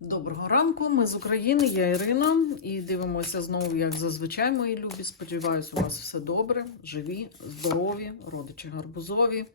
Доброго ранку, ми з України, я Ірина, і дивимося знову, як зазвичай, мої любі. Сподіваюсь, у вас все добре, живі, здорові, родичі гарбузові.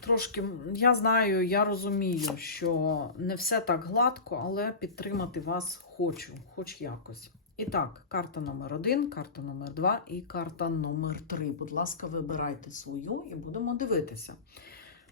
Трошки, я знаю, я розумію, що не все так гладко, але підтримати вас хочу, хоч якось. І так, карта номер один, карта номер два і карта номер три. Будь ласка, вибирайте свою і будемо дивитися.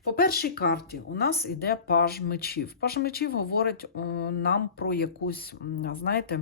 По першій карті у нас іде паж мечів. Паж мечів говорить нам про якусь, знаєте,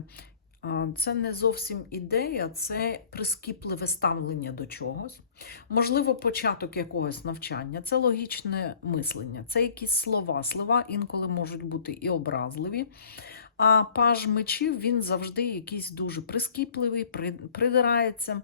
це не зовсім ідея, це прискіпливе ставлення до чогось. Можливо, початок якогось навчання, це логічне мислення, це якісь слова. Слова інколи можуть бути і образливі. А паж мечів він завжди якийсь дуже прискіпливий, придирається.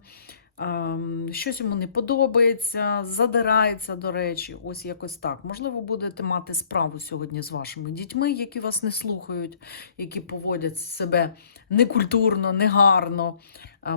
Ем, Щось йому не подобається, задирається, до речі, ось якось так. Можливо, будете мати справу сьогодні з вашими дітьми, які вас не слухають, які поводять себе некультурно, негарно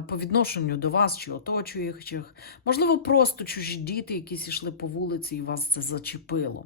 по відношенню до вас чи оточуючих. Можливо, просто чужі діти, якісь йшли по вулиці, і вас це зачепило.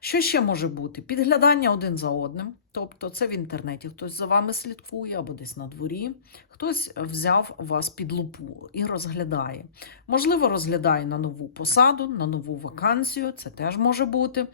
Що ще може бути? Підглядання один за одним. Тобто це в інтернеті хтось за вами слідкує або десь на дворі. Хтось взяв вас під лупу і розглядає. Можливо, розглядає на нову посаду, на нову вакансію, це теж може бути.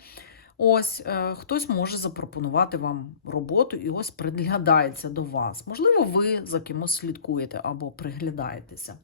Ось е, хтось може запропонувати вам роботу і ось приглядається до вас. Можливо, ви за кимось слідкуєте або приглядаєтеся.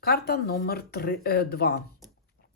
Карта номер 2.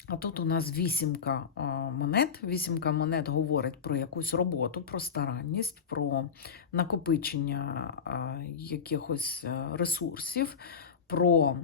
А тут у нас вісімка монет. Вісімка монет говорить про якусь роботу, про старанність, про накопичення якихось ресурсів, про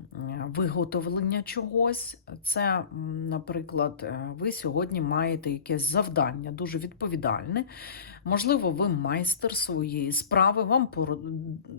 виготовлення чогось. Це, наприклад, е, ви сьогодні маєте якесь завдання, дуже відповідальне. Можливо, ви майстер своєї справи, вам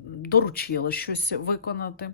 доручили щось виконати.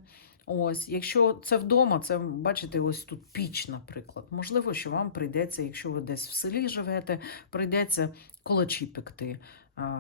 Ось, якщо це вдома, це бачите, ось тут піч, наприклад. Можливо, що вам прийдеться, якщо ви десь в селі живете, прийдеться колочі пекти,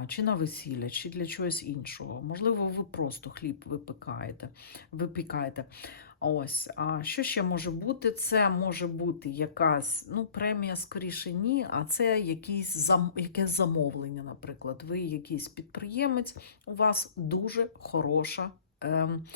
чи на весілля, чи для чогось іншого. Можливо, ви просто хліб випікаєте, випікаєте. Ось, а що ще може бути? Це може бути якась ну, премія, скоріше ні, а це якісь зам... якесь замовлення, наприклад. Ви якийсь підприємець, у вас дуже хороша. Ем,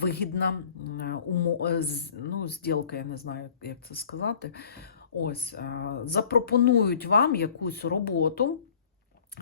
вигідна м, е, ну, зділка, я не знаю, як це сказати. Ось, е, запропонують вам якусь роботу,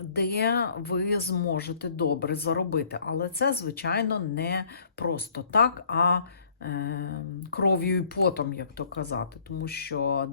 де ви зможете добре заробити. Але це, звичайно, не просто так, а е, кров'ю і потом, як то казати. Тому що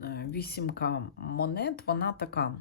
е, вісімка монет, вона така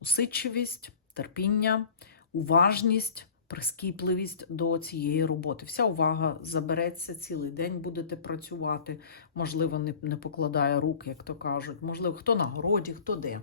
усидчивість, терпіння, уважність прискіпливість до цієї роботи. Вся увага забереться цілий день, будете працювати, можливо, не, не покладає рук, як то кажуть, можливо, хто на городі, хто де.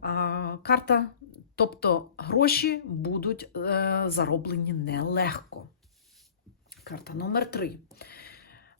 А, карта, тобто гроші будуть е, зароблені нелегко. Карта номер три.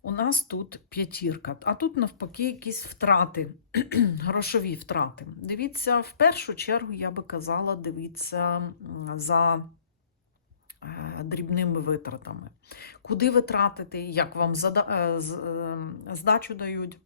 У нас тут п'ятірка, а тут навпаки якісь втрати, грошові втрати. Дивіться, в першу чергу я би казала, дивіться за дрібними витратами. Куди ви тратите, як вам е, е, здачу дають.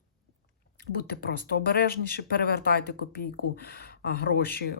Будьте просто обережніші, перевертайте копійку, гроші е,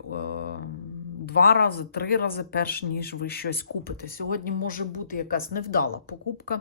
два рази, три рази, перш ніж ви щось купите. Сьогодні може бути якась невдала покупка,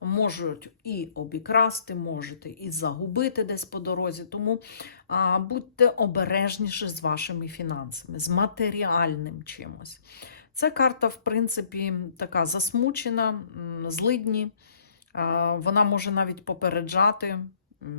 можуть і обікрасти, можете і загубити десь по дорозі. Тому будьте обережніші з вашими фінансами, з матеріальним чимось. Ця карта, в принципі, така засмучена, злидні. Вона може навіть попереджати.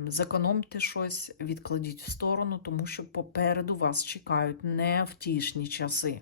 Зекономте щось, відкладіть в сторону, тому що попереду вас чекають невтішні часи.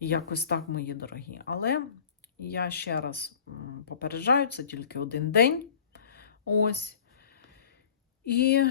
Якось так, мої дорогі. Але я ще раз попереджаю, це тільки один день. Ось. І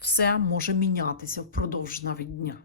все може мінятися впродовж навіть дня.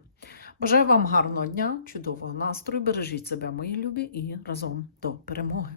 Бажаю вам гарного дня, чудового настрою. Бережіть себе, мої любі, і разом до перемоги.